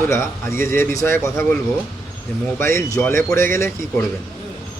বন্ধুরা, আজকে যে বিষয়ে কথা বলব, যে মোবাইল জলে পড়ে গেলে কি করবেন?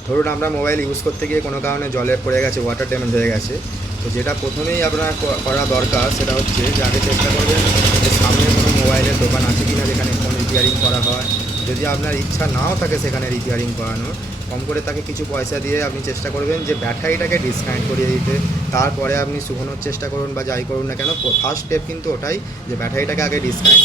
ধরুন আমরা মোবাইল ইউজ করতে গিয়ে কোনো কারণে জলে পড়ে গেছে ওয়াটার ড্যামেজ হয়ে গেছে, তো যেটা প্রথমেই আপনার করা দরকার সেটা হচ্ছে যে আগে চেষ্টা করবেন যে সামনে কোনো মোবাইলের দোকান আছে কি না যেখানে ফোন রিপেয়ারিং করা হয়। যদি আপনার ইচ্ছা নাও থাকে সেখানে রিপেয়ারিং করানোর কম করে তাকে কিছু পয়সা দিয়ে আপনি চেষ্টা করবেন যে ব্যাটারিটাকে ডিসকানেক্ট করিয়ে দিতে। তারপরে আপনি শুকোনোর চেষ্টা করুন বা যাই করুন না কেন ফার্স্ট স্টেপ কিন্তু ওটাই যে ব্যাটারিটাকে আগে ডিসকানেক্ট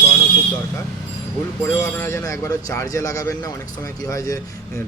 করানো খুব দরকার। ভুল করেও আপনারা যেন একবারও চার্জে লাগাবেন না। অনেক সময় কি হয় যে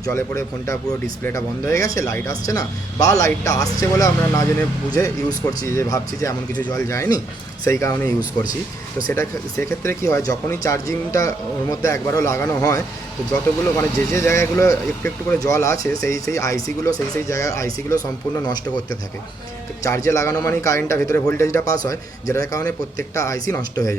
জলে পড়ে ফোনটা পুরো ডিসপ্লেটা বন্ধ হয়ে গেছে লাইট আসছে না, বা লাইটটা আসছে বলে আমরা না জেনে বুঝে ইউজ করছি যে, ভাবছি যে এমন কিছু জল যায়নি, সেই কারণে ইউজ করছি। তো সেটা সেক্ষেত্রে কি হয়, যখনই চার্জিংটা ওর মধ্যে একবারও লাগানো হয় তো যতগুলো মানে যে যে জায়গাগুলো একটু একটু করে জল আছে, সেই সেই আইসিগুলো সেই সেই জায়গায় আইসিগুলো সম্পূর্ণ নষ্ট করতে থাকে। তো চার্জে লাগানো মানে কারেন্টটা ভেতরে ভোল্টেজটা পাস হয়, যেটার কারণে প্রত্যেকটা আইসি নষ্ট হয়ে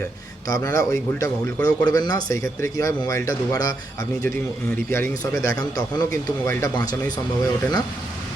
যায়। তো আপনারা ওই ভুলটা ভুল করেও করবেন না। সেই ক্ষেত্রে কী হয় মোবাইলটা দুবার আপনি যদি রিপেয়ারিং শপে দেখান, তখনও কিন্তু মোবাইলটা বাঁচানোই সম্ভব হয়ে ওঠে না।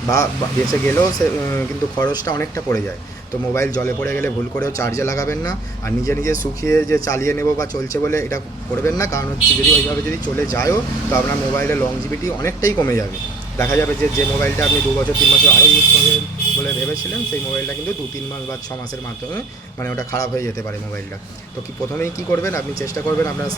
বা এসে গেলেও সে কিন্তু খরচটা অনেকটা পড়ে যায়। তো মোবাইল জলে পড়ে গেলে ভুল করেও চার্জে লাগাবেন না। আর নিজে নিজে শুকিয়ে যে চালিয়ে নেব বা চলছে বলে এটা করবেন না। কারণ হচ্ছে যদি ওইভাবে যদি চলে যায়ও, তো আপনার মোবাইলের লংজিবিটি অনেকটাই কমে যাবে। দেখা যাবে যে যে মোবাইলটা আপনি দু বছর, তিন বছর আরও ইউজ করবেন বলে ভেবেছিলেন সেই মোবাইলটা কিন্তু দু, তিন মাস বা ছ মাসের মাধ্যমে মানে ওটা খারাপ হয়ে যেতে পারে মোবাইলটা। তো কি প্রথমেই কী করবেন, আপনি চেষ্টা করবেন আপনার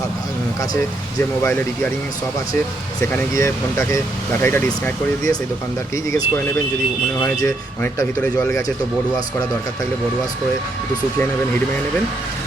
কাছে যে মোবাইলে রিপেয়ারিংয়ের শপ আছে, সেখানে গিয়ে ফোনটাকে ব্যাটারিটা ডিসকানেক্ট করে দিয়ে সেই দোকানদারকেই জিজ্ঞেস করে নেবেন। যদি মনে হয় যে অনেকটা ভিতরে জল গেছে, তো বোর্ড ওয়াশ করা দরকার থাকলে বোর্ড ওয়াশ করে একটু শুকিয়ে নেবেন, হিট মেরে নেবেন।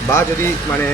বা যদি মানে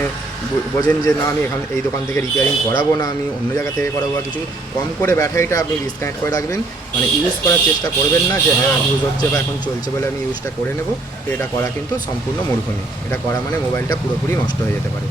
বোঝেন যে, না, আমি এখান, এই দোকান থেকে রিপেয়ারিং করাবো না, আমি অন্য জায়গা থেকে করাবো বা কিছু কম করে ব্যাটারিটা আপনি ডিসকানেক্ট করে রাখবেন মানে ইউজ করার চেষ্টা করবেন না যে হ্যাঁ ইউজ হচ্ছে বা এখন চলছে বলে আমি ইউজটা করে নেব এটা করা কিন্তু সম্পূর্ণ মূর্খ নেই। এটা করা মানে মোবাইলটা পুরোপুরি নষ্ট হয়ে যেতে পারে।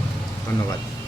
ধন্যবাদ।